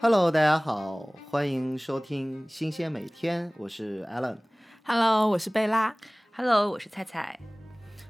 Hello，大家好，欢迎收听新鲜每天，我是 Alan。Hello，我是贝拉。Hello，我是菜菜。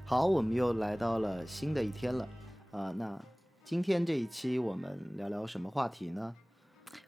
好，我们又来到了新的一天了啊、那今天这一期我们聊聊什么话题呢？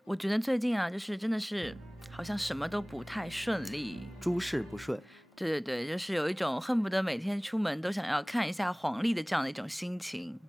我觉得最近啊，就是真的是好像什么都不太顺利。诸事不顺，对对对，就是有一种恨不得每天出门都想要看一下黄历的这样的一种心情。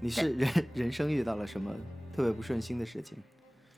你是人 人生遇到了什么特别不顺心的事情？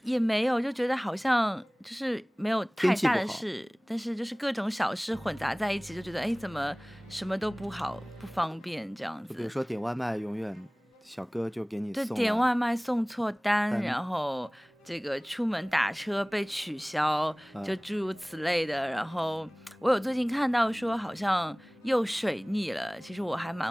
也没有，就觉得好像就是没有太大的事，但是就是各种小事混杂在一起，就觉得哎，怎么什么都不好，不方便这样子。就比如说点外卖，永远小哥就给你对，送点外卖送错单，单然后这个出门打车被取消，嗯就诸如此类的。然后我有最近看到说好像又水逆了，其实我还蛮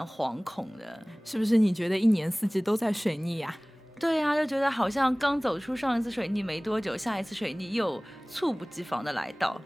惶恐的。是不是你觉得一年四季都在水逆呀、对呀、就觉得好像刚走出上一次水逆没多久，下一次水逆又猝不及防的来到。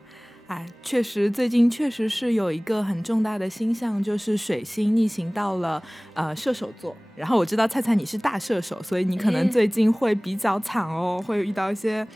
哎，确实，最近确实是有一个很重大的星象，就是水星逆行到了呃射手座。然后我知道菜菜你是大射手，所以你可能最近会比较惨哦，会遇到一些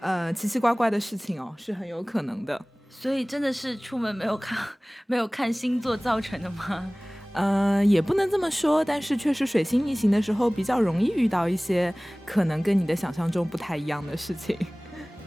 呃奇奇怪怪的事情哦，是很有可能的。所以真的是出门没有看 没有看星座造成的吗？呃，也不能这么说，但是确实水星逆行的时候比较容易遇到一些可能跟你的想象中不太一样的事情。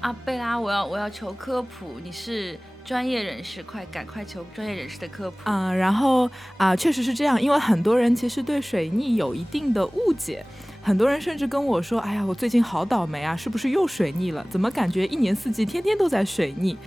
阿，贝拉，我要我要求科普，你是专业人士，快赶快求专业人士的科普。嗯、然后啊、确实是这样，因为很多人其实对水逆有一定的误解，很多人甚至跟我说：“哎呀，我最近好倒霉啊，是不是又水逆了？怎么感觉一年四季天天都在水逆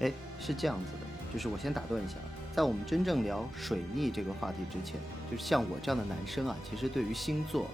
哎，是这样子的，就是我先打断一下，在我们真正聊水逆这个话题之前，就是像我这样的男生啊，其实对于星座、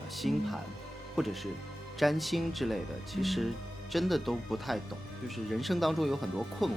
呃星盘、或者是占星之类的，其实真的都不太懂，就是人生当中有很多困惑，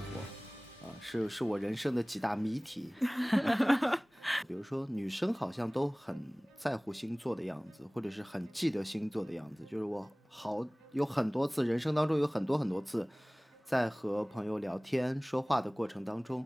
啊、是是我人生的几大谜题。比如说，女生好像都很在乎星座的样子，或者是很记得星座的样子。就是我好有很多次，人生当中有很多很多次，在和朋友聊天说话的过程当中，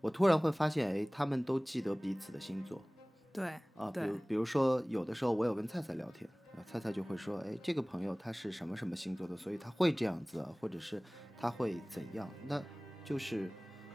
我突然会发现，哎，他们都记得彼此的星座。？”对，啊，比如比如说，有的时候我有跟菜菜聊天，啊，菜菜就会说，哎，这个朋友他是什么什么星座的，所以他会这样子啊，或者是他会怎样？那就是，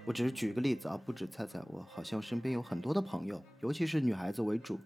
我只是举一个例子啊，不止菜菜，我好像身边有很多的朋友，尤其是女孩子为主，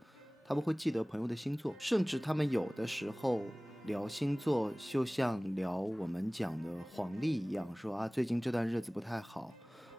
他们会记得朋友的星座，甚至他们有的时候聊星座，就像聊我们讲的黄历一样，说啊，最近这段日子不太好，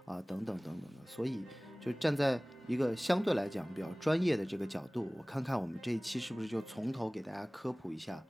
啊，等等等等的，所以就站在一个相对来讲比较专业的这个角度，我看看我们这一期是不是就从头给大家科普一下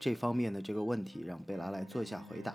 这方面的这个问题，让贝拉来做一下回答。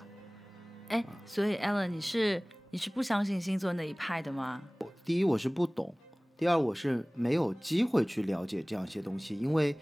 哎，所以 Alan，你是你是不相信星座那一派的吗？第一，我是不懂；第二，我是没有机会去了解这样一些东西，因为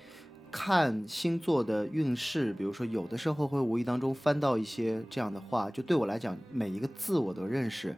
看星座的运势，比如说有的时候会无意当中翻到一些这样的话，就对我来讲，每一个字我都认识，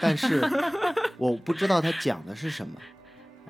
但是我不知道他讲的是什么。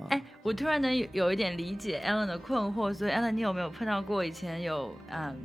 哎，我突然能有有一点理解 Alan 的困惑，所以 Alan，你有没有碰到过以前有嗯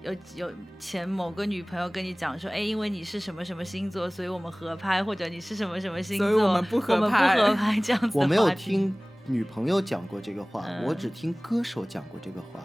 有有前某个女朋友跟你讲说，哎，因为你是什么什么星座，所以我们合拍，或者你是什么什么星座，所以我们不合我们拍不合拍这样子的我没有听女朋友讲过这个话，嗯我只听歌手讲过这个话。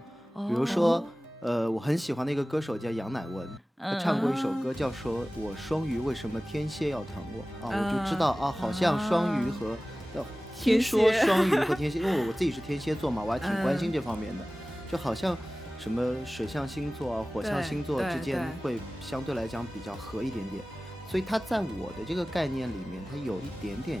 哦比如说，呃，我很喜欢的一个歌手叫杨乃文，他嗯唱过一首歌叫说“我双鱼为什么天蝎要疼我”啊，我就知啊道啊，好像双鱼和呃天听说蝎双鱼和天蝎，因为我自己是天蝎座嘛，我还挺关心嗯这方面的，就好像什么水象星座啊、火象星座之间会相对来讲比较合一点点。所以它在我的这个概念里面，它有一点点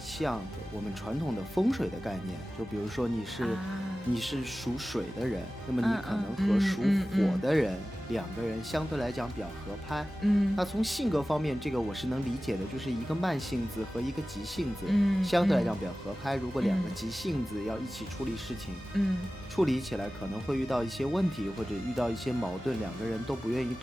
像我们传统的风水的概念。就比如说你是、啊你是属水的人，那么你嗯可能嗯和属火的人、两个人相对来讲比较合拍。嗯那从性格方面，这个我是能理解的，就是一个慢性子和一个急性子，相对来讲比较合拍。如果两个嗯急性子要一起处理事情，嗯处理起来可能会遇到一些问题，或者遇到一些矛盾，两个人都不愿意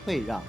退让，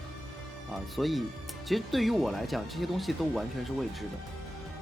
啊，所以其实对于我来讲，这些东西都完全是未知的。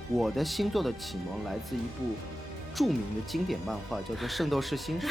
我的星座的启蒙来自一部著名的经典漫画，叫做《圣斗士星矢》。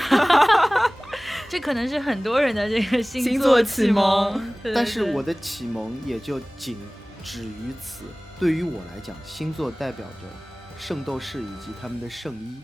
这可能是很多人的这个星星座座启蒙但是我的启蒙也就仅止于此。对于我来讲，星座代表着圣斗士以及他们的圣衣。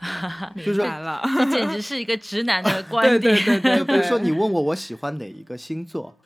明白了。这简直是一个直男的 观对点。对对对，就比如说你问我我喜欢哪一个星座，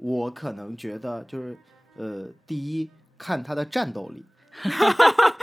我可能觉得就是呃，第一看他的战斗力。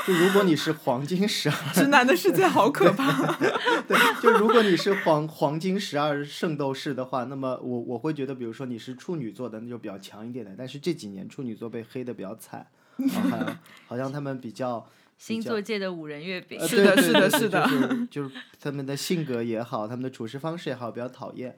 就如果你是黄金十二，直男的世界好可怕。对，就如果你是黄黄金十二圣斗士的话，那么我我会觉得，比如说你是处女座的，那就比较强一点的。但是这几年处女座被黑的比较惨，好像 好像他们比较星座界的五人月饼呃，是的是的是的就是就是他们的性格也好，他们的处事方式也好，比较讨厌。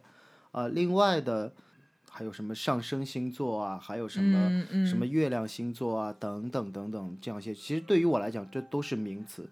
啊、另外的还有什么上升星座啊，还有什么、嗯嗯什么月亮星座啊，等等等等这样一些，其实对于我来讲，这都是名词。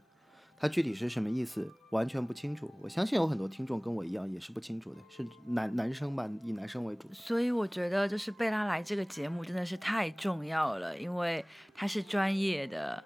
它具体是什么意思，完全不清楚。我相信有很多听众跟我一样也是不清楚的，是男男生吧，以男生为主。所以我觉得，就是贝拉来这个节目真的是太重要了，因为他是专业的，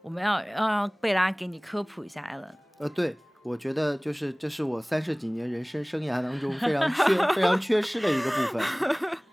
我们要要让贝拉给你科普一下，Allen。呃，对，我觉得就是这是我三十几年人生生涯当中非常缺非常缺失的一个部分。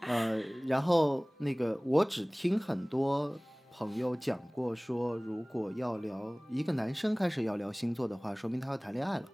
呃，然后那个我只听很多朋友讲过说，如果要聊一个男生开始要聊星座的话，说明他要谈恋爱了，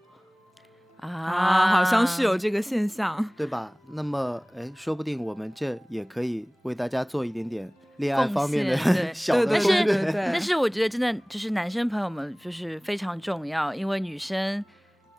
啊，好像是有这个现象。对吧？那么，哎，说不定我们这也可以为大家做一点点恋爱贡方面对 但是但是我觉得真的就是男生朋友们就是非常重要，因为女生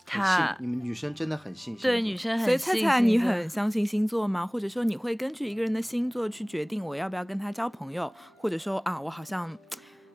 她你们女生真的很信对女生很所以菜菜，你很相信星座吗？或者说你会根据一个人的星座去决定我要不要跟他交朋友，或者说啊，我好像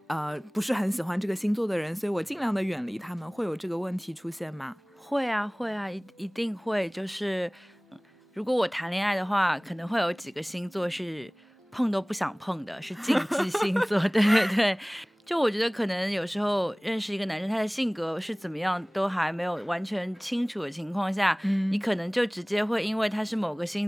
呃不是很喜欢这个星座的人，所以我尽量的远离他们，会有这个问题出现吗？会啊，会啊，一一定会。就是嗯如果我谈恋爱的话，可能会有几个星座是碰都不想碰的，是禁忌星座。对对对，就我觉得可能有时候认识一个男生，他的性格是怎么样，都还没有完全清楚的情况下，嗯你可能就直接会因为他是某个星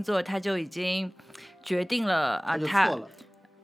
座，他就已经决定了啊，他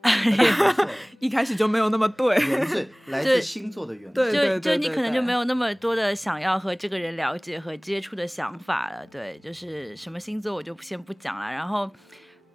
一开始就没有那么对。原罪来自星座的原。就就你可能就没。有那么多的想要和这个人了解和接触的想法了，对，就是什么星座我就先不讲了。然后，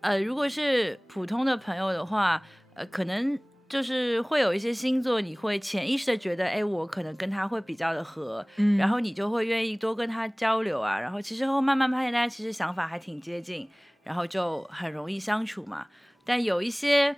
呃，如果是普通的朋友的话，呃，可能就是会有一些星座，你会潜意识的觉得，哎，我可能跟他会比较的合，嗯然后你就会愿意多跟他交流啊。然后其实后慢慢发现大家其实想法还挺接近，然后就很容易相处嘛。但有一些，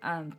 嗯。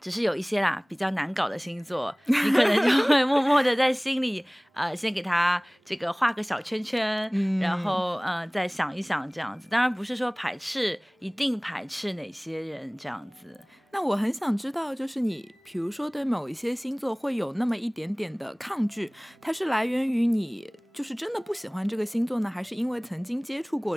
只是有一些啦，比较难搞的星座，你可能就会默默的在心里，呃，先给他这个画个小圈圈，嗯然后呃，再想一想这样子。当然不是说排斥，一定排斥哪些人这样子。那我很想知道，就是你，比如说对某一些星座会有那么一点点的抗拒，它是来源于你就是真的不喜欢这个星座呢，还是因为曾经接触过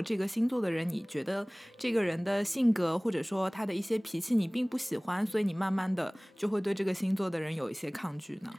这个星座的人，你觉得这个人的性格或者说他的一些脾气你并不喜欢，所以你慢慢的就会对这个星座的人有一些抗拒呢？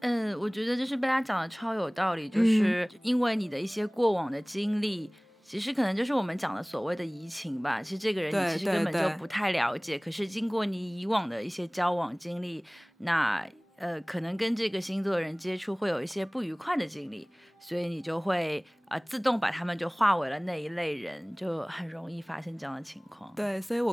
嗯，我觉得就是被他讲的超有道理，就嗯是因为你的一些过往的经历。其实可能就是我们讲的所谓的移情吧。其实这个人你其实根本就不太了解，可是经过你以往的一些交往经历，那呃可能跟这个星座的人接触会有一些不愉快的经历，所以你就会啊、呃自动把他们就化为了那一类人，就很容易发生这样的情况。对，所以我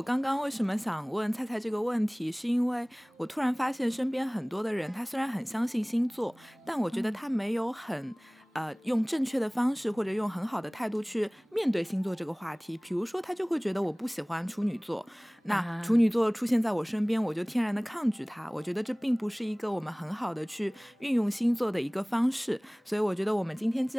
刚刚为什么想问菜菜这个问题，是因为我突然发现身边很多的人，他虽然很相信星座，但我觉得他没有很。呃，用正确的方式或者用很好的态度去面对星座这个话题，比如说他就会觉得我不喜欢处女座，那啊处女座出现在我身边，我就天然的抗拒它。我觉得这并不是一个我们很好的去运用星座的一个方式。所以我觉得我们今天既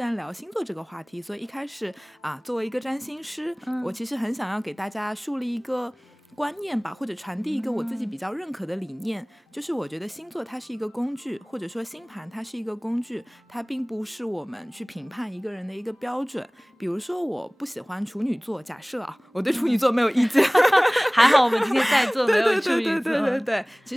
然聊星座这个话题，所以一开始啊，作为一个占星师，我其实很想要给大家树立一个。观念吧，或者传递一个我自己比较认可的理念，就是我觉得星座它是一个工具，或者说星盘它是一个工具，它并不是我们去评判一个人的一个标准。比如说，我不喜欢处女座，假设啊，我对处女座没有意见，还好我们今天在座没对对有处女座。对对对对对，其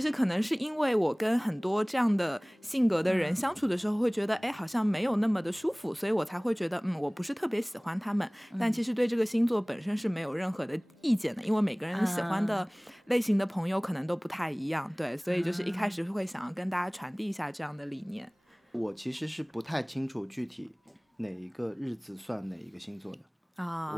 实可能是因为我跟很多这样的性格的人相处的时候，会觉得哎，好像没有那么的舒服，所以我才会觉得嗯，我不是特别喜欢他们。但其实对这个星座本身是没有任何的意见的，因为每个人喜欢的类型的朋友可能都不太一样，对，所以就是一开始会想要跟大家传递一下这样的理念。我其实是不太清楚具体哪一个日子算哪一个星座的，啊，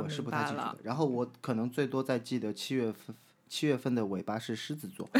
我是不太清楚的。。然后我可能最多在记得七月份，七月份的尾巴是狮子座。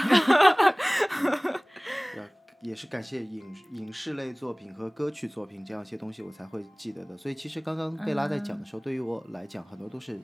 呃也是感谢影影视类作品和歌曲作品这样一些东西，我才会记得的。所以其实刚刚贝拉在讲的时候，对于我来讲，很多都是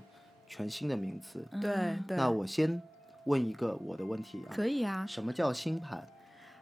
全新的名词。对对，那我先问一个我的问题啊，可以啊。什么叫星盘？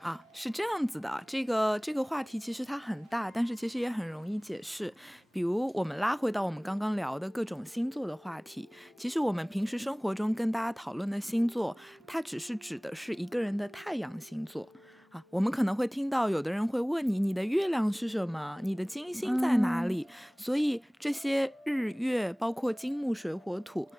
啊，是这样子的，这个这个话题其实它很大，但是其实也很容易解释。比如我们拉回到我们刚刚聊的各种星座的话题，其实我们平时生活中跟大家讨论的星座，它只是指的是一个人的太阳星座。啊，我们可能会听到有的人会问你，你的月亮是什么？你的金星在哪里？所以这些日月，包括金木水火土，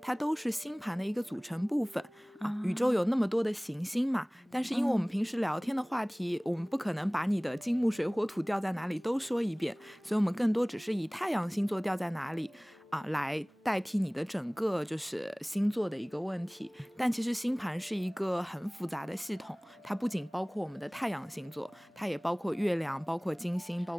它都是星盘的一个组成部分啊。宇宙有那么多的行星嘛，但是因为我们平时聊天的话题，我们不可能把你的金木水火土掉在哪里都说一遍，所以我们更多只是以太阳星座掉在哪里。啊，来代替你的整个就是星座的一个问题，但其实星盘是一个很复杂的系统，它不仅包括我们的太阳星座，它也包括月亮、包括金星、包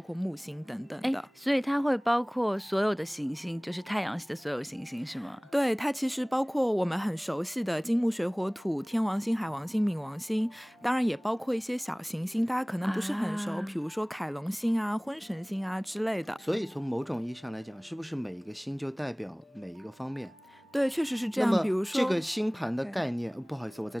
括木星等等的。所以它会包括所有的行星，就是太阳系的所有行星，是吗？对，它其实包括我们很熟悉的金木水火土、天王星、海王星、冥王星，当然也包括一些小行星，大家可能不是很熟，比如说凯龙星啊、婚神星啊之类的。所以从某种意义上来讲，是不是每一个星？就代表每一个方面，对，确实是这样。比如说这个星盘的概念，不好意思，我再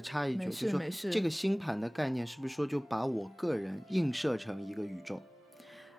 插一句，就是说这个星盘的概念是不是说就把我个人映射成一个宇宙？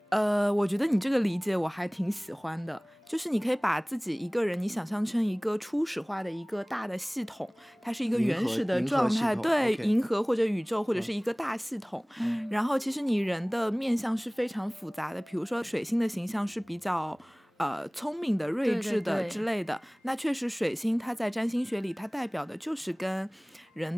呃，我觉得你这个理解我还挺喜欢的，就是你可以把自己一个人，你想象成一个初始化的一个大的系统，它是一个原始的状态，对，银河或者宇宙或者是一个大系统。然后其实你人的面相是非常复杂的，比如说水星的形象是比较。呃，聪明的、睿智的之类的，那确实水星它在占星学里，它代表的就是跟人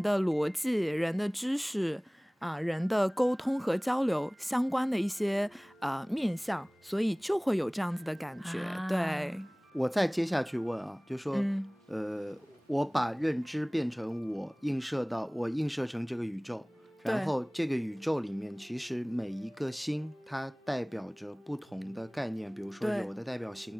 的逻辑、人的知识啊、人的沟通和交流相关的一些呃面相，所以就会有这样子的感觉。对，我再接下去问啊，就说呃，我把认知变成我映射到我映射成这个宇宙。然后这个宇宙里面，其实每一个星它代表着不同的概念，比如说有的代表行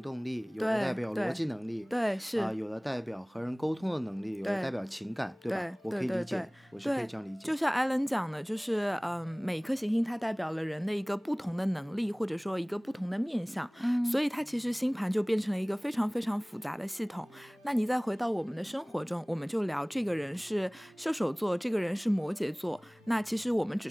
动力，有的代表逻辑能力，对是啊，有的代表和人沟通的能力，有的代表情感，对吧？我可以理解，我是可以这样理解。就像艾伦讲的，就是嗯，每颗行星它代表了人的一个不同的能力，或者说一个不同的面相，所以它其实星盘就变成了一个非常非常复杂的系统。那你再回到我们的生活中，我们就聊这个人是射手座，这个人是摩羯座，那其实我们只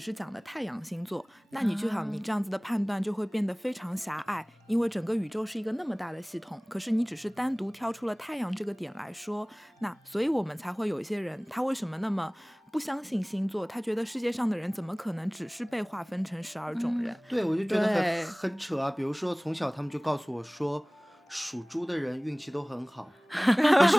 是讲的太阳星座，那你就想你这样子的判断就会变得非常狭隘，因为整个宇宙是一个那么大的系统，可是你只是单独挑出了太阳这个点来说，那所以我们才会有一些人，他为什么那么不相信星座？他觉得世界上的人怎么可能只是被划分成十二种人？对，我就觉得很很扯啊！比如说从小他们就告诉我说。属猪的人运气都很好，可是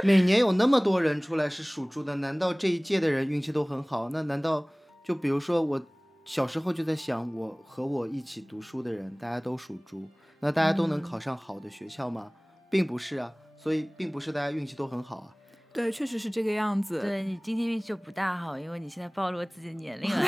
每年有那么多人出来是属猪的，难道这一届的人运气都很好？那难道就比如说我小时候就在想，我和我一起读书的人，大家都属猪，那大家都能考上好的学校吗？并不是啊，所以并不是大家运气都很好啊。对，确实是这个样子。对你今天运气就不大好，因为你现在暴露了自己的年龄了。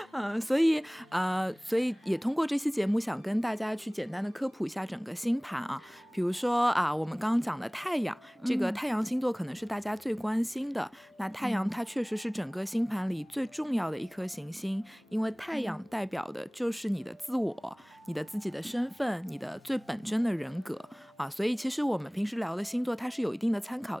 嗯，所以呃，所以也通过这期节目，想跟大家去简单的科普一下整个星盘啊。比如说啊，我们刚刚讲的太阳，这个太阳星座可能是大家最关心的。那太阳它确实是整个星盘里最重要的一颗行星，因为太阳代表的就是你的自我、你的自己的身份、你的最本真的人格啊。所以其实我们平时聊的星座，它是有一定的参考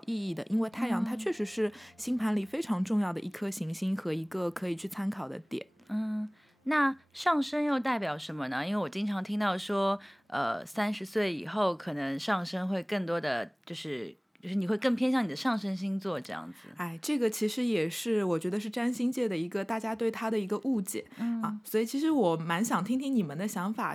意义的，因为太阳它确实是星盘里非常重要的一颗行星和一个可以去参考的点。嗯，那上升又代表什么呢？因为我经常听到说，呃，三十岁以后可能上升会更多的，就是就是你会更偏向你的上升星座这样子。哎，这个其实也是我觉得是占星界的一个大家对他的一个误解啊。所以其实我蛮想听听你们的想法，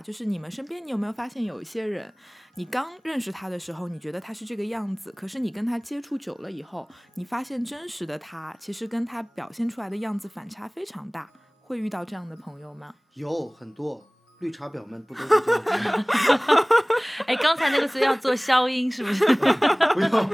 就是你们身边你有没有发现有一些人，你刚认识他的时候，你觉得他是这个样子，可是你跟他接触久了以后，你发现真实的他其实跟他表现出来的样子反差非常大。会遇到这样的朋友吗？有很多绿茶婊们不都是这样？哎，刚才那个是要做消音是不是？不用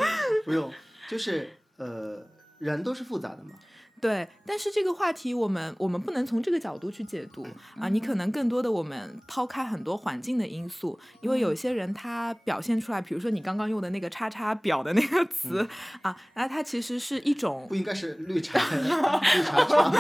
不用，就是呃，人都是复杂的嘛。对，但是这个话题我们我们不能从这个角度去解读啊，你可能。更多的我们抛开很多环境的因素，因为有些人他表现出来，比如说你刚刚用的那个“叉叉表”的那个词啊，那它其实是一种不应该是绿茶 绿茶茶，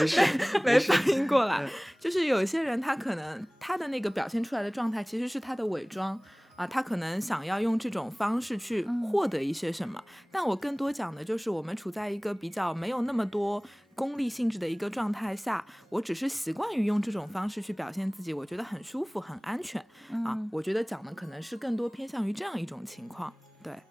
没事没事反应过来，就是有些人他可能他的那个表现出来的状态其实是他的伪装。啊，他可能想要用这种方式去获得一些什么，但我更多讲的就是我们处在一个比较没有那么多功利性质的一个状态下，我只是习惯于用这种方式去表现自己，我觉得很舒服、很安全啊。我觉得讲的可能是更多偏向于这样一种情况，对。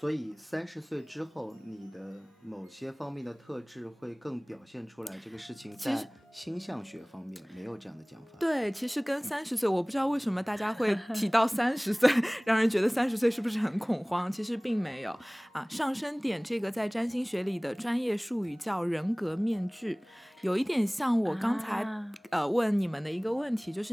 所以三十岁之后，你的某些方面的特质会更表现出来。这个事情在星象学方面没有这样的讲法。对，其实跟三十岁，我不知道为什么大家会提到三十岁，让人觉得三十岁是不是很恐慌？其实并没有啊。上升点这个在占星学里的专业术语叫人格面具。有一点像我刚才呃问你们的一个问题，就是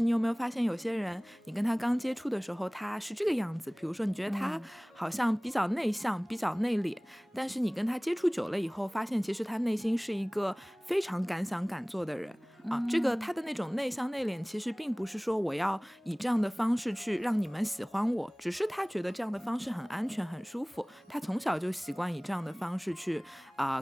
你有没有发现有些人，你跟他刚接触的时候他是这个样子，比如说你觉得他好像比较内向、比较内敛，但是你跟他接触久了以后，发现其实他内心是一个非常敢想敢做的人。啊，这个他的那种内向内敛，其实并不是说我要以这样的方式去让你们喜欢我，只是他觉得这样的方式很安全、很舒服。他从小就习惯以这样的方式去啊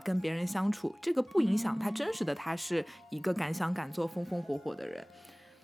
跟别人相处，这个不影响他真实的他是一个敢想敢做、风风火火的人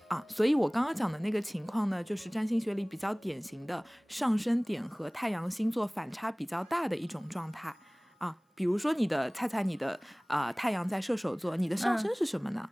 啊。所以我刚刚讲的那个情况呢，就是占星学里比较典型的上升点和太阳星座反差比较大的一种状态啊。比如说你的猜猜你的啊太阳在射手座，你的上升是什么呢？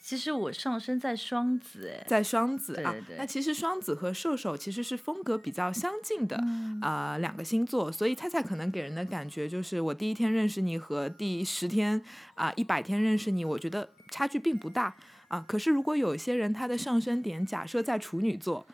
其实我上升在双子，哎，在双子啊。那其实双子和射手其实是风格比较相近的啊两个星座，所以菜菜可能给人的感觉就是，我第一天认识你和第十天啊一百天认识你，我觉得差距并不大啊。可是如果有一些人他的上升点假设在处女座，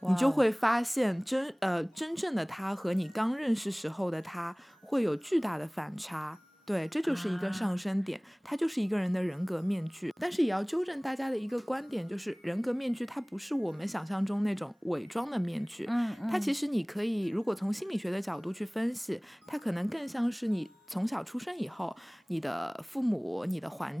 你就会发现真呃真正的他和你刚认识时候的他会有巨大的反差。对，这就是一个上升点，它就是一个人的人格面具。但是也要纠正大家的一个观点，就是人格面具它不是我们想象中那种伪装的面具。嗯它其实你可以，如果从心理学的角度去分析，它可能更像是你从小出生以后，你的父母、你的环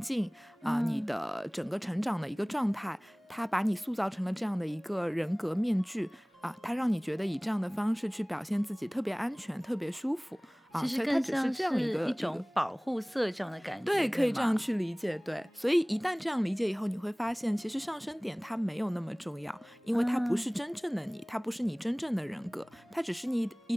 境啊、你的整个成长的一个状态，它把你塑造成了这样的一个人格面具啊，它让你觉得以这样的方式去表现自己特别安全、特别舒服啊。其实更像是一一种保护色这样的感觉，对，可以这样去理解。对，所以一旦这样理解以后，你会发现，其实上升点它没有那么重要，因为它不是真正的你，它不是你真正的人格，它只是你一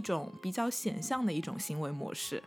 种比较显象的一种行为模式。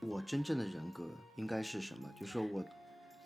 我真正的人格应该是什么？就是我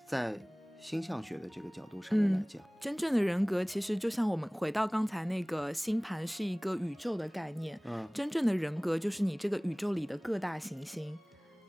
在。星象学的这个角度上面来讲，真正的人格其实就像我们回到刚才那个星盘是一个宇宙的概念。嗯，真正的人格就是你这个宇宙里的各大行星，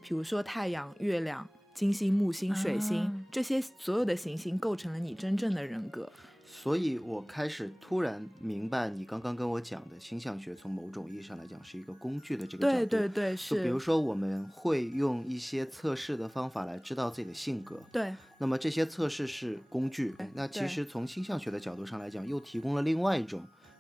比如说太阳、月亮、金星、木星、水星这些所有的行星构成了你真正的人格。所以我开始突然明白你刚刚跟我讲的星象学，从某种意义上来讲是一个工具的这个角度。对对对，是。就比如说，我们会用一些测试的方法来知道自己的性格。对。那么这些测试是工具。那其实从星象学的角度上来讲，又提供了另外一种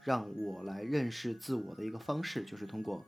让我来认识自我的一个方式，就是通过。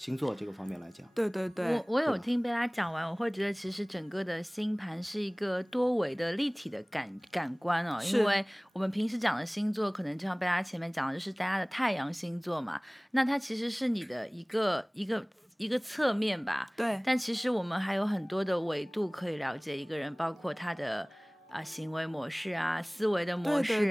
星座这个方面来讲，对对对，我我有听贝拉讲完，我会觉得其实整个的星盘是一个多维的立体的感感官哦，因为我们平时讲的星座，可能就像贝拉前面讲的，就是大家的太阳星座嘛，那它其实是你的一个一个一个侧面吧，对，但其实我们还有很多的维度可以了解一个人，包括他的啊行为模式啊、思维的模式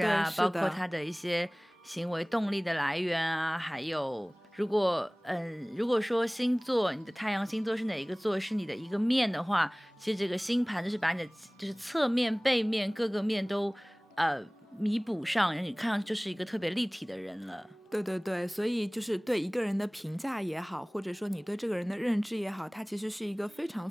啊，包括他的一些行为动力的来源啊，还有。如果嗯，如果说星座，你的太阳星座是哪一个座，是你的一个面的话，其实这个星盘就是把你的就是侧面、背面各个面都呃弥补上，让你看上去就是一个特别立体的人了。对对对，所以就是对一个人的评价也好，或者说你对这个人的认知也好，它其实是一个非常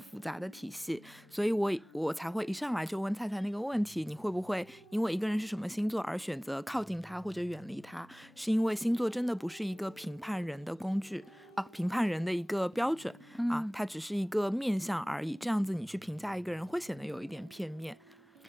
复杂的体系。所以我我才会一上来就问菜菜那个问题：你会不会因为一个人是什么星座而选择靠近他或者远离他？是因为星座真的不是一个评判人的工具啊，评判人的一个标准啊，它只是一个面相而已。这样子你去评价一个人会显得有一点片面。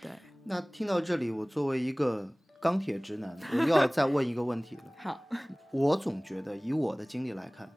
对。那听到这里，我作为一个。钢铁直男，我又要再问一个问题了。好，我总觉得以我的经历来看，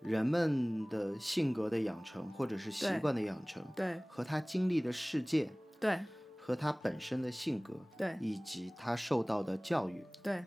人们的性格的养成或者是习惯的养成，对和他经历的世界对和他本身的性格，对以及他受到的教育对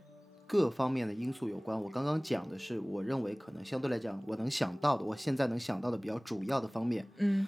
各方面的因素有关。我刚刚讲的是，我认为可能相对来讲我能想到的，我现在能想到的比较主要的方面。嗯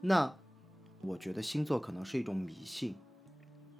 那我觉得星座可能是一种迷信，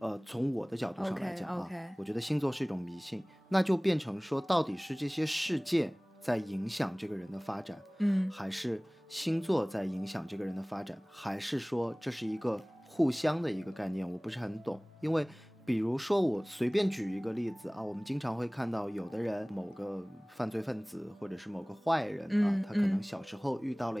呃，从我的角度上来讲啊我觉得星座是一种迷信，那就变成说，到底是这些事件在影响这个人的发展，嗯还是星座在影响这个人的发展，还是说这是一个互相的一个概念？我不是很懂，因为。比如说，我随便举一个例子啊，我们经常会看到有的人，某个犯罪分子或者是某个坏人啊嗯，他可能嗯小时候遇到了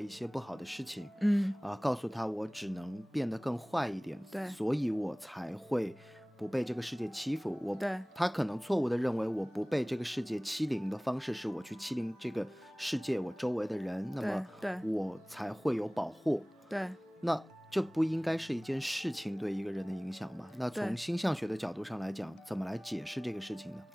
一些不好的事情，嗯啊，告诉他我只能变得更坏一点，对所以我才会不被这个世界欺负。我对他可能错误的认为我不被这个世界欺凌的方式是我去欺凌这个世界我周围的人，那么对对我才会有保护。对那这不应该是一件事情对一个人的影响吗？那从星象学的角度上来讲，怎么来解释这个事情呢？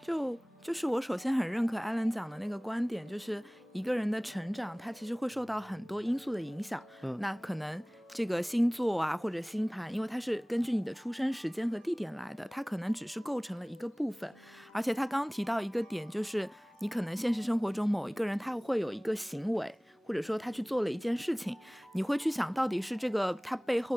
就就是我首先很认可艾伦讲的那个观点，就是一个人的成长，他其实会受到很多因素的影响。嗯那可能这个星座啊或者星盘，因为它是根据你的出生时间和地点来的，它可能只是构成了一个部分。而且他刚提到一个点，就是你可能现实生活中某一个人他会有一个行为。或者说他去做了一件事情，你会去想到底是这个他背后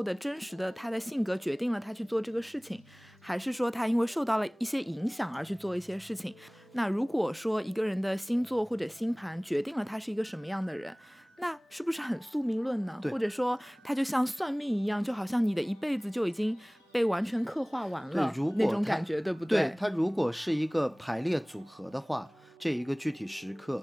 的真实的他的性格决定了他去做这个事情，还是说他因为受到了一些影响而去做一些事情？那如果说一个人的星座或者星盘决定了他是一个什么样的人，那是不是很宿命论呢？或者说他就像算命一样，就好像你的一辈子就已经被完全刻画完了对如果那种感觉，对不对它如果是一个排列组合的话，这一个具体时刻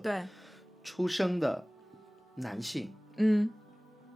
对，出生的男性。嗯，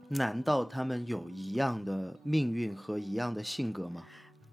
难道他们有一样的命运和一样的性格吗？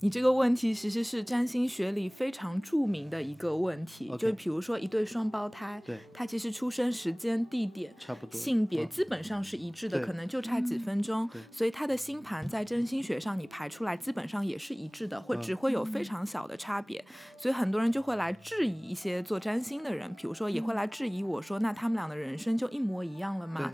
你这个问题其实是占星学里非常著名的一个问题就比如说一对双胞胎，对，他其实出生时间、地点、差不多。性别嗯基本上是一致的，对可能就差几分钟，所以他的星盘在占星学上你排出来基本上也是一致的，或嗯只会有非常小的差别，所以很多人就会来质疑一些做占星的人，比如说也会来质疑我说，那他们俩的人生就一模一样了吗？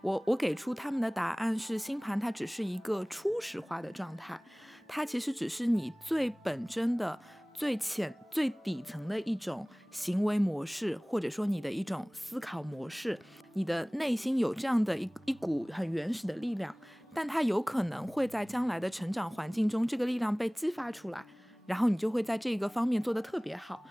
我我给出他们的答案是，星盘它只是一个初始化的状态，它其实只是你最本真的、最浅、最底层的一种行为模式，或者说你的一种思考模式。你的内心有这样的一一股很原始的力量，但它有可能会在将来的成长环境中，这个力量被激发出来。然后你就会在这个方面做得特别好，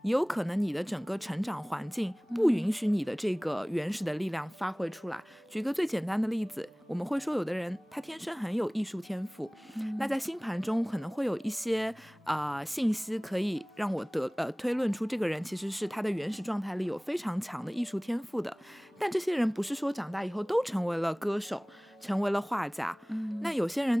也有可能你的整个成长环境不允许你的这个原始的力量发挥出来。举个最简单的例子，我们会说有的人他天生很有艺术天赋，那在星盘中可能会有一些啊、呃信息可以让我得呃推论出这个人其实是他的原始状态里有非常强的艺术天赋的。但这些人不是说长大以后都成为了歌手，成为了画家。那有些人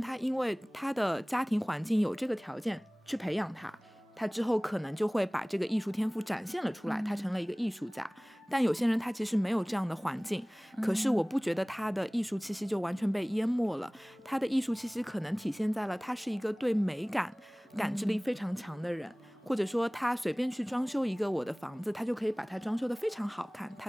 他因为他的家庭环境有这个条件去培养他，他之后可能就会把这个艺术天赋展现了出来，他成了一个艺术家。但有些人他其实没有这样的环境，可是我不觉得他的艺术气息就完全被淹没了。他的艺术气息可能体现在了他是一个对美感感知力非常强的人。或者说他随便去装修一个我的房子，他就可以把它装修的非常好看。他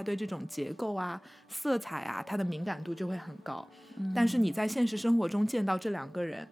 对这种结构啊、色彩啊，他的敏感度就会很高。但是你在现实生活中见到这两个人，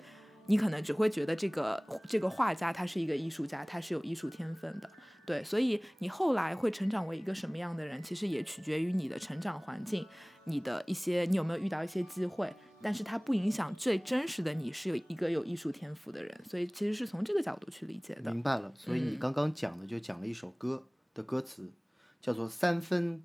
你可能只会觉得这个这个画家他是一个艺术家，他是有艺术天分的。对，所以你后来会成长为一个什么样的人，其实也取决于你的成长环境，你的一些你有没有遇到一些机会。但是它不影响最真实的你是有一个有艺术天赋的人，所以其实是从这个角度去理解的。明白了。所以你嗯刚刚讲的就讲了一首歌的歌词，叫做“三分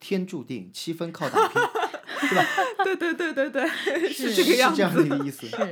天注定，七分靠打拼”，对吧？对对对对对，是这个样子。是这样的一个意思。是。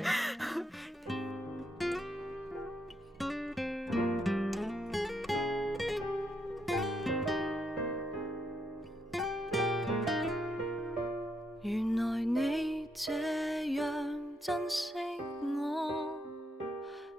原來你這樣珍惜我，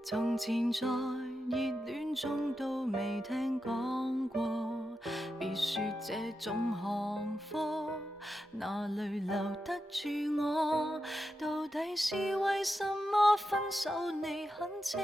從前在熱戀中都未聽講過。別說這種行貨哪里留得住我？到底是为什么分手你很清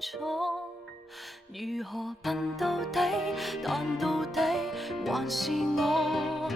楚？如何笨到底？但到底还是我。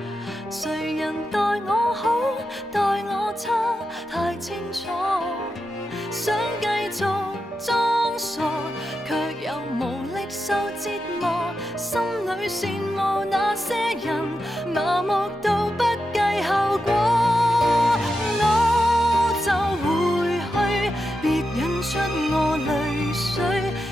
谁人待我好，待我差，太清楚。想继续装傻，却又无力受折磨。心里羡慕那些人，麻木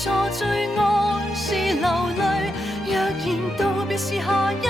错最爱是流泪。若然道别是下一句，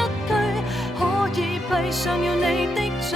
可以闭上了你的嘴，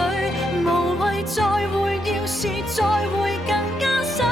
无谓再会。要是再会，更加心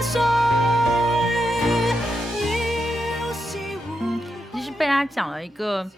碎。要是回其实贝拉讲了一个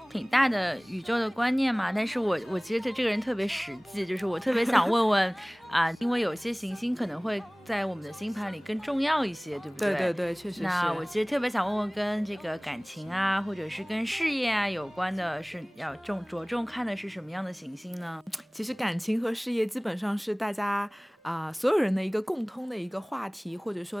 挺大的宇宙的观念嘛，但是我我其实对这个人特别实际，就是我特别想 问问啊，因为有些行星可能会在我们的星盘里更重要一些，对不对对对对，确实是。那我其实特别想问问跟这个感情啊，或者是跟事业啊有关的，是要重着重看的是什么样的行星呢？其实感情和事业基本上是大家啊、所有人的一个共通的一个话题，或者说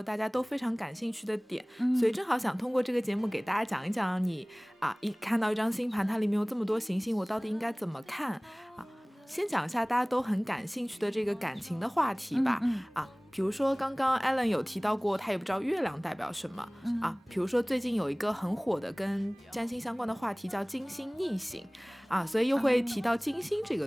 大家都非常感兴趣的点。所以正好想通过这个节目给大家讲一讲你啊，一看到一张星盘，它里面有这么多行星，我到底应该怎么看啊？先讲一下大家都很感兴趣的这个感情的话题吧。嗯啊，比如说刚刚 Alan 有提到过，他也不知道月亮代表什么、啊。比如说最近有一个很火的跟占星相关的话题叫金星逆行啊，所以又会提到金星这个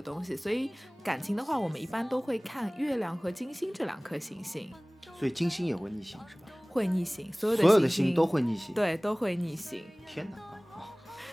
东西。所以感情的话，我们一般都会看月亮和金星这两颗行星所以金星也会逆行是吧？会逆行，所有的所有的星都会逆行。，对都会逆行，天哪！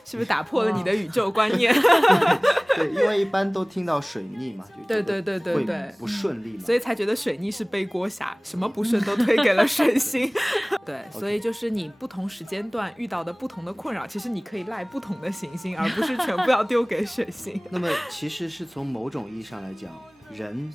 啊是不是打破了你的宇宙观念？对，因为一般都听到水逆嘛，就对对对对对不顺利嘛。所以才觉得水逆是背锅侠，什么不顺都推给了水星。对，所以就是你不同时间段遇到的不同的困扰，其实你可以赖不同的行星，而不是全部要丢给水星。那么其实是从某种意义上来讲，人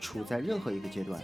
处在任何一个阶段，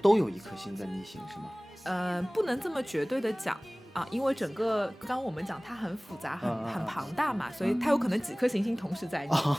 都有一颗星在逆行，是吗？呃，不能这么绝对的讲。啊，因为整个刚刚我们讲它很复杂、很很庞大嘛，所以它有可能几颗行星同时在逆。好，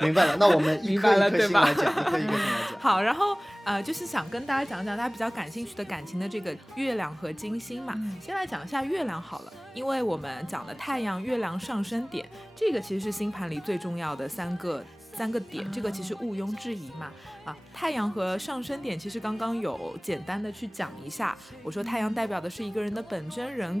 明白了。那我们 一明白颗一颗了对吧星来讲，一颗一颗星来讲。好，然后呃，就是想跟大家讲讲大家比较感兴趣的感情的这个月亮和金星嘛。先来讲一下月亮好了，因为我们讲的太阳、月亮、上升点，这个其实是星盘里最重要的三个三个点，这个其实毋庸置疑嘛。啊，太阳和上升点其实刚刚有简单的去讲一下，我说太阳代表的是一个人的本真人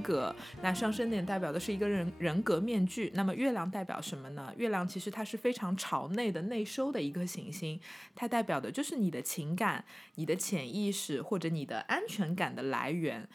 格，那上升点代表的是一个人人格面具，那么月亮代表什么呢？月亮其实它是非常朝内的内收的一个行星，它代表的就是你的情感、你的潜意识或者你的安全感的来源啊。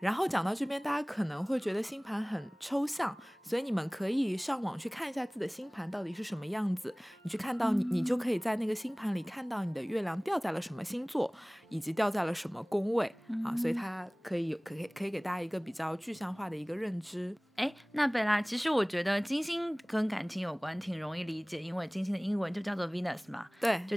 然后讲到这边，大家可能会觉得星盘很抽象，所以你们可以上网去看一下自己的星盘到底是什么样子。你去看到你，你就可以在那个星盘里看到你的月亮掉在了什么星座，以及掉在了什么宫位啊。所以它可以有可以可以给大家一个比较具象化的一个认知。哎，那贝拉，其实我觉得金星跟感情有关，挺容易理解，因为金星的英文就叫做 Venus 嘛，对，就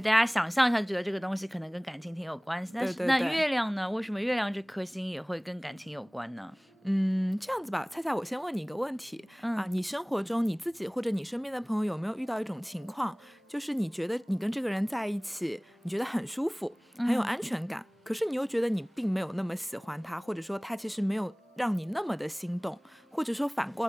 大家想象一下，觉得这个东西可能跟感情挺有关系。但是那月亮呢？为什么月亮这颗星也会跟感情有关呢？嗯，这样子吧，菜菜，我先问你一个问题、啊，你生活中你自己或者你身边的朋友有没有遇到一种情况，就是你觉得你跟这个人在一起，你觉得很舒服，很有安全感，可是你又觉得你并没有那么喜欢他，或者说他其实没有让你那么的心动，或者说反过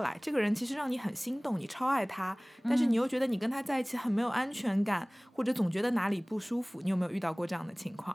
来，这个人其实让你很心动，你超爱他，但是你又觉得你跟他在一起很没有安全感，或者总觉得哪里不舒服，你有没有遇到过这样的情况？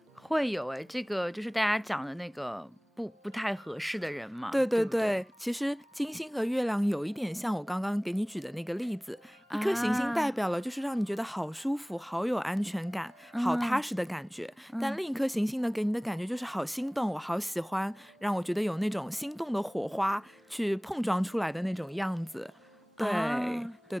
会有哎，这个就是大家讲的那个不不太合适的人嘛。对对对，其实金星和月亮有一点像我刚刚给你举的那个例子，一颗行星代表了就是让你觉得好舒服、好有安全感、好踏实的感觉，但另一颗行星呢，给你的感觉就是好心动，我好喜欢，让我觉得有那种心动的火花去碰撞出来的那种样子。对、啊对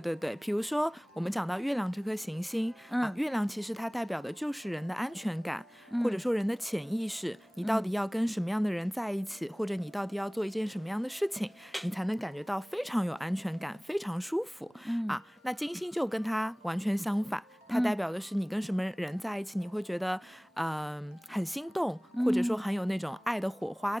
对对，比如说我们讲到月亮这颗行星、啊，月亮其实它代表的就是人的安全感，或者说人的潜意识，你到底要跟什么样的人在一起，或者你到底要做一件什么样的事情，你才能感觉到非常有安全感，非常舒服、啊。那金星就跟它完全相反。它代表的是你跟什么人在一起，你会觉得嗯、很心动，或者说很有那种爱的火花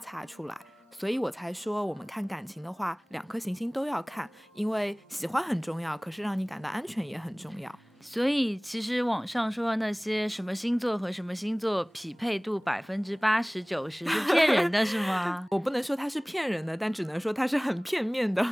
擦出来。所以我才说，我们看感情的话，两颗行星都要看，因为喜欢很重要，可是让你感到安全也很重要。所以其实网上说的那些什么星座和什么星座匹配度百分之八十九十是骗人的，是吗？我不能说它是骗人的，但只能说它是很片面的。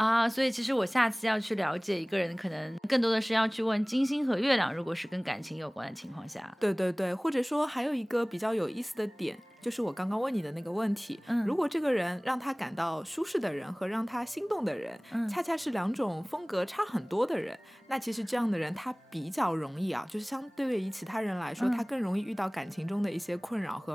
啊，所以其实我下次要去了解一个人，可能更多的是要去问金星和月亮，如果是跟感情有关的情况下。对对对，或者说还有一个比较有意思的点。就是我刚刚问你的那个问题，嗯如果这个人让他感到舒适的人和让他心动的人，嗯恰恰是两种风格差很多的人，那其实这样的人他比较容易啊，就是相对于其他人来说，嗯他更容易遇到感情中的一些困扰和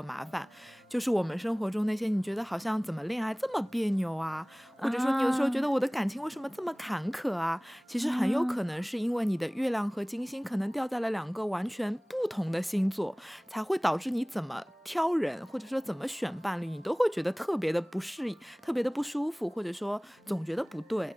麻烦。就是我们生活中那些你觉得好像怎么恋爱这么别扭啊，或者说你有时候觉得我的感情为什么这么坎坷啊？其实很有可能是因为你的月亮和金星可能掉在了两个完全不同的星座，才会导致你怎么挑人，或者说怎么选伴侣，你都会觉得特别的不适应，特别的不舒服，或者说总觉得不对。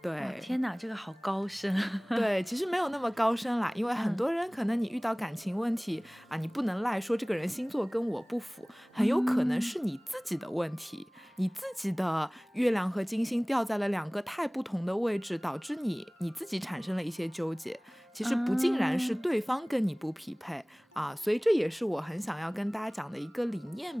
哇对，天哪，这个好高深。对，其实没有那么高深啦，因为很嗯多人可能你遇到感情问题啊，你不能赖说这个人星座跟我不符，很有可能嗯是你自己的问题，你自己的月亮和金星掉在了两个太不同的位置，导致你你自己产生了一些纠结。其实不尽然是啊对方跟你不匹配啊，所以这也是我很想要跟大家讲的一个理念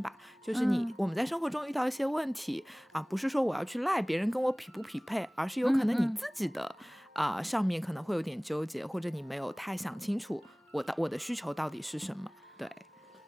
吧，就是你嗯我们在生活中遇到一些问题啊，不是说我要去赖别人跟我匹不匹配，而是有可能你自己的啊、上面可能会有点纠结，或者你没有太想清楚我的我的需求到底是什么。对，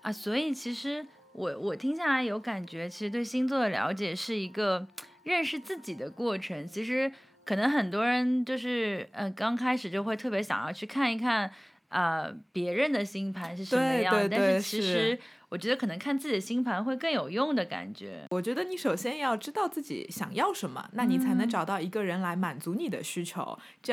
啊，所以其实我我听下来有感觉，其实对星座的了解是一个认识自己的过程。其实可能很多人就是呃刚开始就会特别想要去看一看呃别人的星盘是什么样的，对对但是其实我觉得可能看自己的星盘会更有用的感觉。我觉得你首先要知道自己想要什么，那你才能嗯找到一个人来满足你的需求，这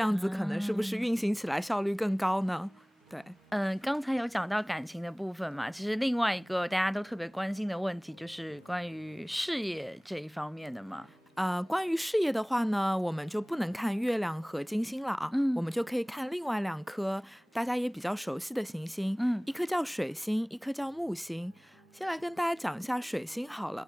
样子可能是不是啊运行起来效率更高呢？对。嗯，刚才有讲到感情的部分嘛，其实另外一个大家都特别关心的问题就是关于事业这一方面的嘛。呃，关于事业的话呢，我们就不能看月亮和金星了啊，嗯我们就可以看另外两颗大家也比较熟悉的行星，嗯一颗叫水星，一颗叫木星。先来跟大家讲一下水星好了。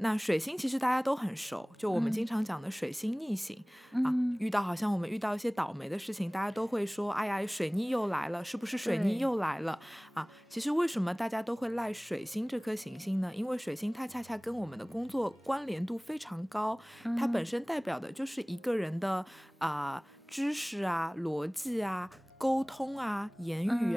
那水星其实大家都很熟，就我们嗯经常讲的水星逆行、啊嗯，遇到好像我们遇到一些倒霉的事情，大家都会说，哎呀，水逆又来了，是不是水逆又来了啊？其实为什么大家都会赖水星这颗行星呢？因为水星它恰恰跟我们的工作关联度非常高，它本身代表的就是一个人的啊、知识啊、逻辑啊。沟通啊、言语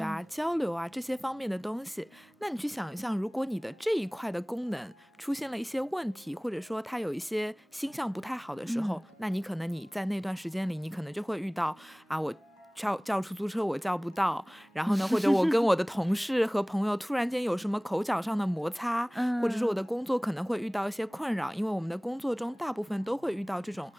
啊、交流啊这些方面的东西，那你去想一想，如果你的这一块的功能出现了一些问题，或者说它有一些星象不太好的时候，那你可能你在那段时间里，你可能就会遇到啊，我叫叫出租车我叫不到，然后呢，或者我跟我的同事和朋友突然间有什么口角上的摩擦，或者是我的工作可能会遇到一些困扰，因为我们的工作中大部分都会遇到这种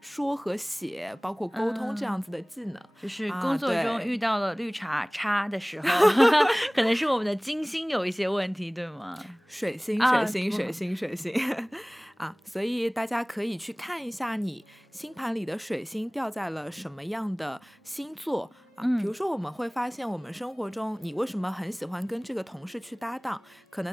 说和写，包括沟通这样子的技能。就是啊工作中遇到了绿茶叉的时候，可能是我们的金星有一些问题，对吗？水星，啊水星，我水星，水星 啊，所以大家可以去看一下你星盘里的水星掉在了什么样的星座啊。嗯比如说，我们会发现我们生活中，你为什么很喜欢跟这个同事去搭档？可能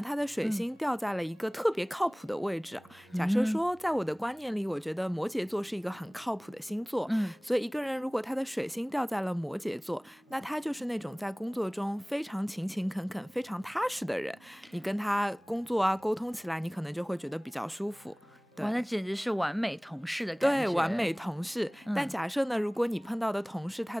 他的水嗯星掉在了一个特别靠谱的位置啊。假设嗯说，在我的观念里，我觉得摩羯座是一个很靠谱的星座。嗯所以一个人如果他的水星掉在了摩羯座，那他就是那种在工作中非常勤勤恳恳、非常踏实的人。你跟他工作啊沟通起来，你可能就会觉得比较舒服。对哇，那简直是完美同事的感觉。对，完美同事。但嗯假设呢，如果你碰到的同事他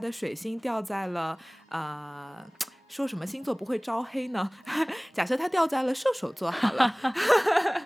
的水星掉在了呃。说什么星座不会招黑呢？假设他掉在了射手座好了，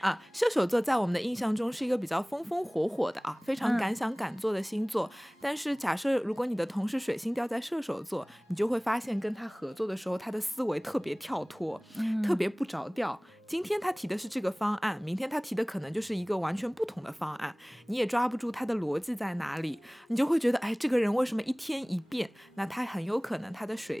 啊，射手座在我们的印象中是一个比较风风火火的啊，非常嗯敢想敢做的星座。但是假设如果你的同事水星掉在射手座，你就会发现跟他合作的时候，他的思维特别跳脱，嗯特别不着调。今天他提的是这个方案，明天他提的可能就是一个完全不同的方案，你也抓不住他的逻辑在哪里，你就会觉得，哎，这个人为什么一天一变？那他很有可能他的水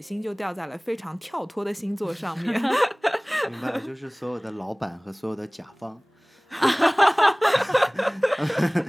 星就掉在了非常跳脱的星座上面。明白了，就是所有的老板和所有的甲方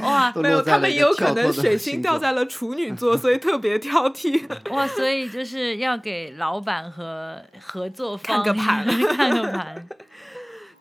哇没有，他们也有可能水星掉在了处女座，所以特别挑剔。哇，所以就是要给老板和合作方看个盘 看个盘。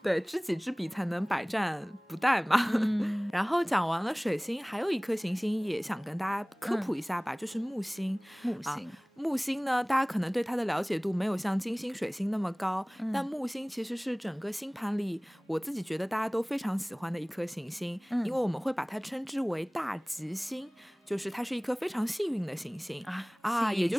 对，知己知彼才能百战不殆嘛。嗯然后讲完了水星，还有一颗行星也想跟大家科嗯普一下吧，就是木星。木啊星，木星呢，大家可能对它的了解度没有像金星、水星那么高，但木星其实是整个星盘里我自己觉得大家都非常喜欢的一颗行星，嗯因为我们会把它称之为大吉星，就是它是一颗非常幸运的行星。啊啊，也就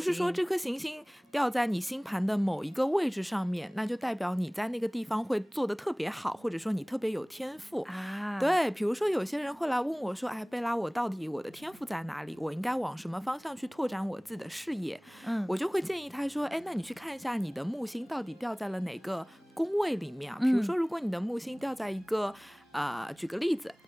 是说，这颗行星掉在你星盘的某一个位置上面，那就代表你在那个地方会做得特别好，或者说你特别有天赋。啊，对，比如说有些人会来问我说：“哎，贝拉，我到底我的天赋在哪里？我应该往什么方向去拓展我自己的事业？”嗯我就会建议他说：“哎，那你去看一下你的木星到底掉在了哪个宫位里面啊？比如嗯说，如果你的木星掉在一个呃，举个例子，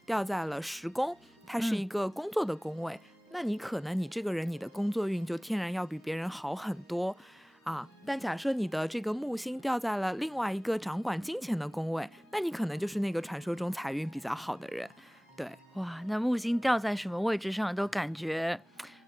掉在了十宫，它是一嗯个工作的宫位，那你可能你这个人你的工作运就天然要比别人好很多。”啊，但假设你的这个木星掉在了另外一个掌管金钱的宫位，那你可能就是那个传说中财运比较好的人，对。哇，那木星掉在什么位置上，都感觉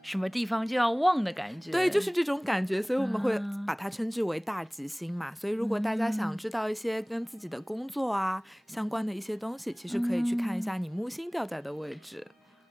什么地方就要旺的感觉。对，就是这种感觉，所以我们会啊把它称之为大吉星嘛。所以如果大家想嗯知道一些跟自己的工作啊相关的一些东西，其实可以去看一下你木星掉在的位置。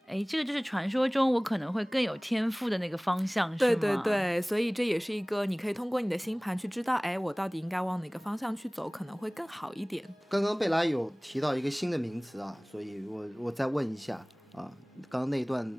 哎，这个就是传说中我可能会更有天赋的那个方向，是对对，对，所以这也是一个你可以通过你的星盘去知道，哎，我到底应该往哪个方向去走，可能会更好一点。刚刚贝拉有提到一个新的名词啊，所以我我再问一下啊，刚刚那一段，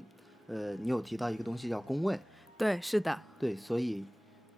呃，你有提到一个东西叫宫位，对，是的。对，所以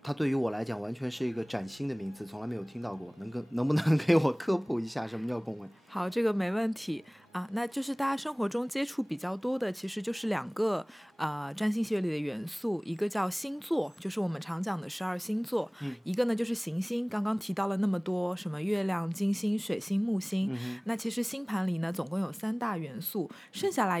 它对于我来讲完全是一个崭新的名词，从来没有听到过，能跟能不能 给我科普一下什么叫宫位？好，这个没问题啊。那就是大家生活中接触比较多的，其实就是两个呃占星学里的元素，一个叫星座，就是我们常讲的十二星座；一个呢就是行星。刚刚提到了那么多，什么月亮、金星、水星、木星。那其实星盘里呢，总共有三大元素，剩下来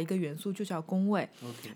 一个元素就叫宫位。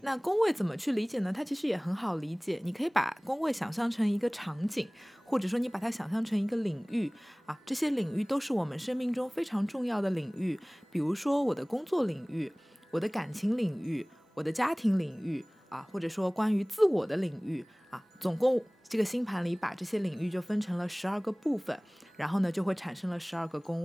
那宫位怎么去理解呢？它其实也很好理解，你可以把宫位想象成一个场景，或者说你把它想象成一个领域啊，这些领域都是我们生命中非常重要的领域，比如说我的工作领域、我的感情领域、我的家庭领域啊，或者说关于自我的领域啊，总共这个星盘里把这些领域就分成了十二个部分，然后呢就会产生了十二个宫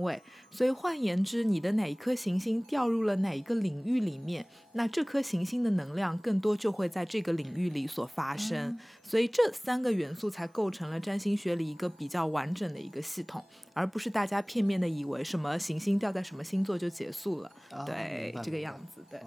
位。所以换言之，你的哪一颗行星掉入了哪一个领域里面，那这颗行星的能量更多就会在这个领域里所发生。所以这三个元素才构成了占星学里一个比较完整的一个系统，而不是大家片面的以为什么行星掉在什么星座就结束了。啊对，这个样子，对。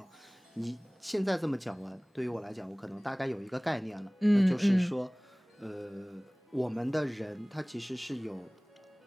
你现在这么讲完，对于我来讲，我可能大概有一个概念了，嗯就是嗯。说，呃，我们的人他其实是有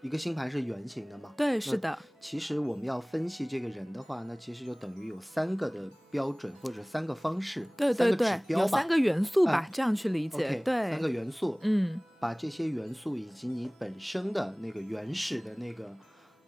一个星盘是圆形的嘛，对，是的，其实我们要分析这个人的话，那其实就等于有三个的标准或者三个方式，对对对有三个元素吧，啊这样去理解对，三个元素，嗯，把这些元素以及你本身的那个原始的那个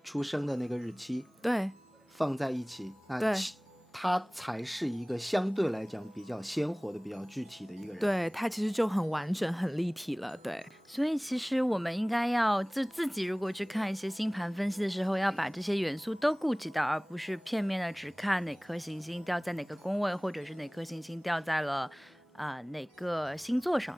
出生的那个日期对，放在一起，那其他才是一个相对来讲比较鲜活的、比较具体的一个人。对，他其实就很完整、很立体了，对。所以其实我们应该要自自己如果去看一些星盘分析的时候，要把这些元素都顾及到，而不是片面的只看哪颗行星掉在哪个宫位，或者是哪颗行星掉在了啊、哪个星座上，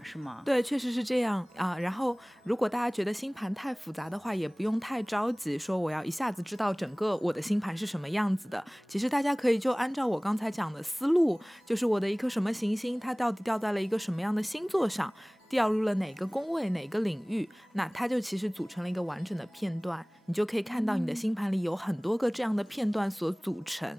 是吗？对，确实是这样啊。然后，如果大家觉得星盘太复杂的话，也不用太着急，说我要一下子知道整个我的星盘是什么样子的。其实大家可以就按照我刚才讲的思路，就是我的一颗什么行星，它到底掉在了一个什么样的星座上，掉入了哪个宫位、哪个领域，那它就其实组成了一个完整的片段。你就可以看到你的星盘里有很多个这样的片段所组成，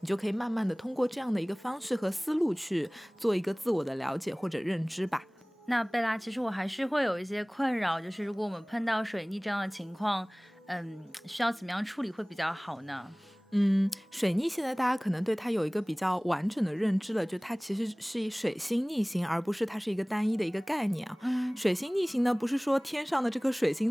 你就可以慢慢的通过这样的一个方式和思路去做一个自我的了解或者认知吧。那贝拉，其实我还是会有一些困扰，就是如果我们碰到水逆这样的情况，嗯，需要怎么样处理会比较好呢？嗯，水逆现在大家可能对它有一个比较完整的认知了，就它其实是以水星逆行，而不是它是一个单一的一个概念啊。嗯水星逆行呢，不是说天上的这颗水星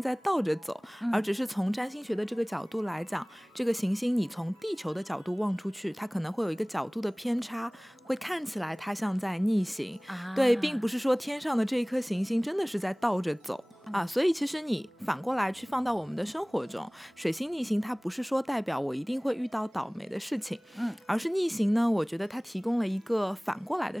在倒着走，而只是从占星学的这个角度来讲，这个行星你从地球的角度望出去，它可能会有一个角度的偏差，会看起来它像在逆行。啊。对，并不是说天上的这一颗行星真的是在倒着走啊，所以其实你反过来去放到我们的生活中，水星逆行它不是说代表我一定会遇到倒霉的事情，嗯，而是逆行呢，我觉得它提供了一个反过来的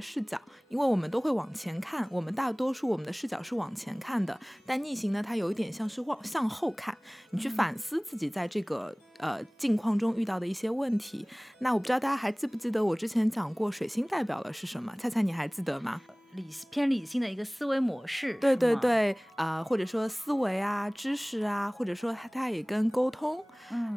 视角，因为我们都会往前看，我们大多数我们的视角是往前看的，但逆行呢，它有一点像是往向后看，你去反思自己在这个呃境况中遇到的一些问题。那我不知道大家还记不记得我之前讲过水星代表了是什么？菜菜你还记得吗？理偏理性的一个思维模式。对，对对，啊、或者说思维啊、知识啊，或者说它它也跟沟通嗯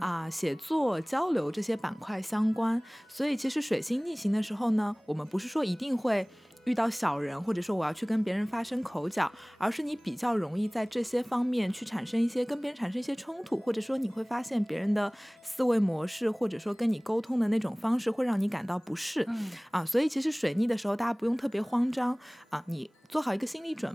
啊、写作、交流这些板块相关。所以其实水星逆行的时候呢，我们不是说一定会。遇到小人，或者说我要去跟别人发生口角，而是你比较容易在这些方面去产生一些跟别人产生一些冲突，或者说你会发现别人的思维模式，或者说跟你沟通的那种方式会让你感到不适。嗯啊，所以其实水逆的时候，大家不用特别慌张啊，你做好一个心理准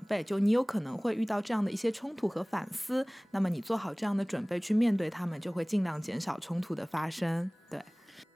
备，就你有可能会遇到这样的一些冲突和反思，那么你做好这样的准备去面对他们，就会尽量减少冲突的发生。对，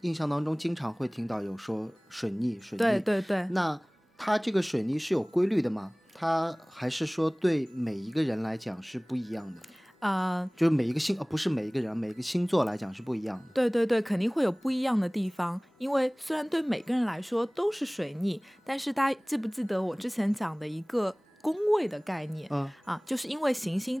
印象当中经常会听到有说水逆，水逆。对对对，那它这个水逆是有规律的吗？它还是说对每一个人来讲是不一样的？呃，就是每一个星，呃，不是每一个人，每一个星座来讲是不一样的。对对对，肯定会有不一样的地方，因为虽然对每个人来说都是水逆，但是大家记不记得我之前讲的一个宫位的概念？嗯啊，就是因为行星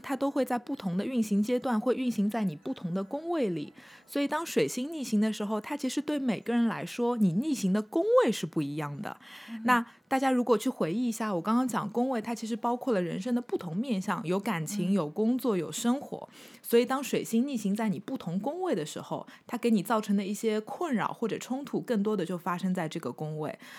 它都会在不同的运行阶段，会运行在你不同的宫位里，所以当水星逆行的时候，它其实对每个人来说，你逆行的宫位是不一样的。那大家如果去回忆一下，我刚刚讲宫位，它其实包括了人生的不同面向，有感情、有工作、有生活。所以当水星逆行在你不同宫位的时候，它给你造成的一些困扰或者冲突，更多的就发生在这个宫位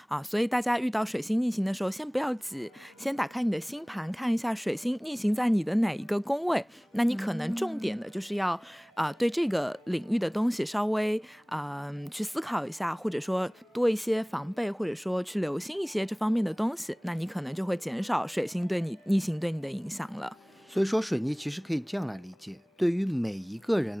啊。所以大家遇到水星逆行的时候，先不要急，先打开你的星盘，看一下水星逆行在你的哪一个宫位。那你可能重点的就是要啊、对这个领域的东西稍微嗯、去思考一下，或者说多一些防备，或者说去留心一些这方面的东西，那你可能就会减少水星对你逆行对你的影响了。所以说水逆其实可以这样来理解，对于每一个人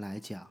来讲，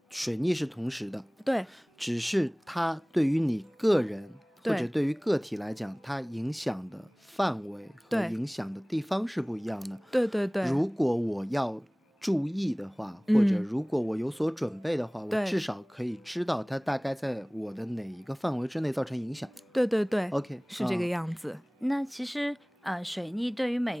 水逆是同时的，对只是它对于你个人或者对于个体来讲，它影响的范围和影响的地方是不一样的。对对对，如果我要注意的话，或者嗯如果我有所准备的话，我至少可以知道它大概在我的哪一个范围之内造成影响。对对对，OK，是这个啊样子。那其实呃，水逆对于每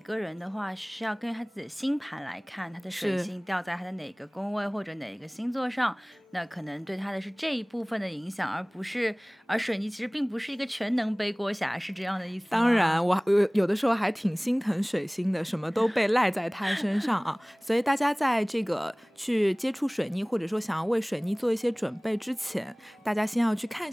个人的话，是要根据他自己的星盘来看，他的水星掉在他的哪个宫位或者哪一个星座上，那可能对他的是这一部分的影响，而不是而水逆其实并不是一个全能背锅侠，是这样的意思。当然，我有有的时候还挺心疼水星的，什么都被赖在他身上啊。所以大家在这个去接触水逆，或者说想要为水逆做一些准备之前，大家先要去看一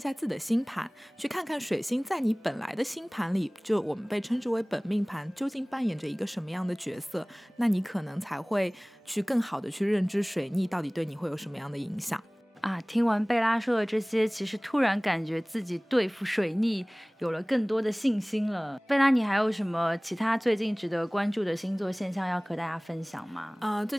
下自己的星盘，去看看水星在你本来的星盘里，就我们被称之为本命盘，究竟扮演着一个什么样的角色，那你可能才会去更好的去认知水逆到底对你会有什么样的影响。啊，听完贝拉说的这些，其实突然感觉自己对付水逆有了更多的信心了。贝拉，你还有什么其他最近值得关注的星座现象要和大家分享吗？呃，最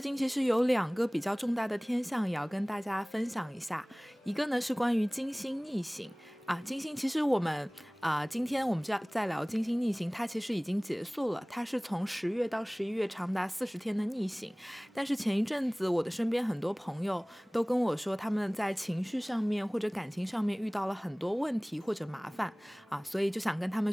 近其实有两个比较重大的天象也要跟大家分享一下。一个呢是关于金星逆行啊，金星其实我们啊、今天我们就要再聊金星逆行，它其实已经结束了，它是从十月到十一月长达四十天的逆行。但是前一阵子我的身边很多朋友都跟我说，他们在情绪上面或者感情上面遇到了很多问题或者麻烦啊，所以就想跟他们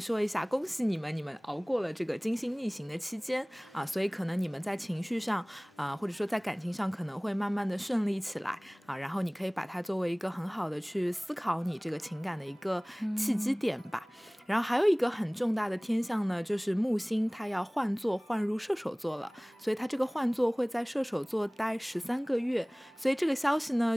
说一下，恭喜你们，你们熬过了这个金星逆行的期间啊，所以可能你们在情绪上啊，或者说在感情上可能会慢慢的顺利起来啊，然后你可以把它作为一个很好的去思考你这个情感的一个契机点吧。然后还有一个很重大的天象呢，就是木星它要换座换入射手座了，所以它这个换座会在射手座待十三个月，所以这个消息呢，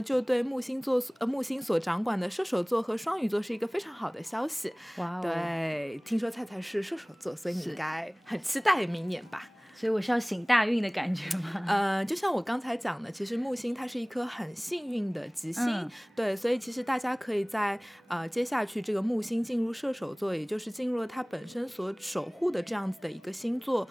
就对木星座呃木星所掌管的射手座和双鱼座是一个非常好的消息。哇哦，，对，听说菜菜是射手座，所以你应该很期待明年吧？所以我是要行大运的感觉吗？呃，就像我刚才讲的，其实木星它是一颗很幸运的吉星，嗯。对，所以其实大家可以在呃接下去这个木星进入射手座，也就是进入了它本身所守护的这样子的一个星座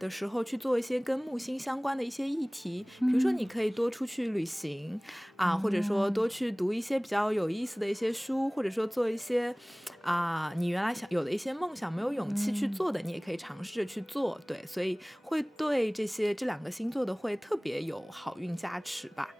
的时候，去做一些跟木星相关的一些议题，比如说你可以多出去旅行啊，或者说多去读一些比较有意思的一些书，或者说做一些啊你原来想有的一些梦想没有勇气去做的，你也可以尝试着去做，对，所以会对这些这两个星座的会特别有好运加持吧。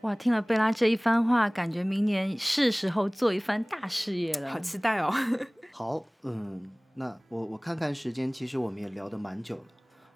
哇，听了贝拉这一番话，感觉明年是时候做一番大事业了。好期待哦！好，嗯，那我我看看时间，其实我们也聊得蛮久了，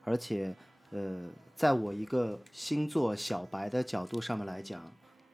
而且呃，在我一个星座小白的角度上面来讲，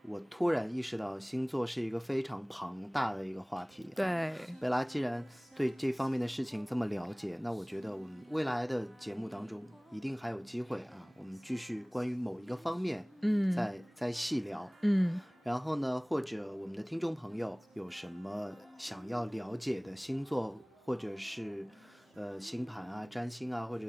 我突然意识到星座是一个非常庞大的一个话题。，对，贝拉既然对这方面的事情这么了解，那我觉得我们未来的节目当中一定还有机会啊，我们继续关于某一个方面嗯再再细聊。嗯然后呢，或者我们的听众朋友有什么想要了解的星座，或者是呃星盘啊、占星啊，或者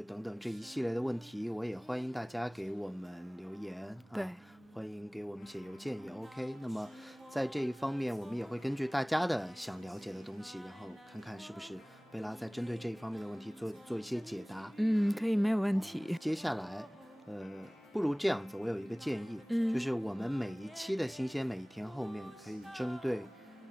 等等这一系列的问题，我也欢迎大家给我们留言。啊、对，欢迎给我们写邮件也 OK。那么在这一方面，我们也会根据大家的想了解的东西，然后看看是不是贝拉在针对这一方面的问题做做一些解答。嗯，可以，没有问题。接下来，呃，不如这样子，我有一个建议，嗯就是我们每一期的新鲜每一天后面，可以针对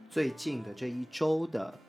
最近的这一周的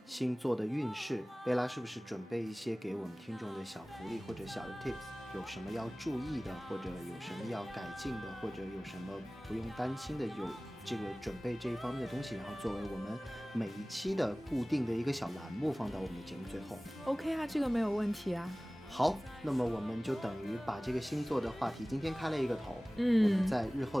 星座的运势，贝拉是不是准备一些给我们听众的小福利或者小的 tips？有什么要注意的，或者有什么要改进的，或者有什么不用担心的，有这个准备这一方面的东西，然后作为我们每一期的固定的一个小栏目，放到我们的节目最后。OK 啊，这个没有问题啊。好，那么我们就等于把这个星座的话题今天开了一个头，我们嗯，在日后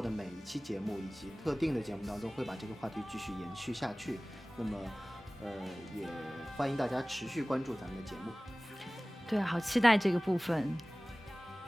的每一期节目以及特定的节目当中会把这个话题继续延续下去。那么，呃，也欢迎大家持续关注咱们的节目。对啊，好期待这个部分。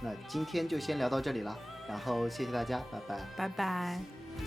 那今天就先聊到这里了，然后谢谢大家，拜拜。拜拜。就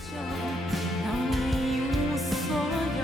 让你一无所有，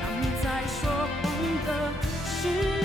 让你在说谎的时